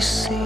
see.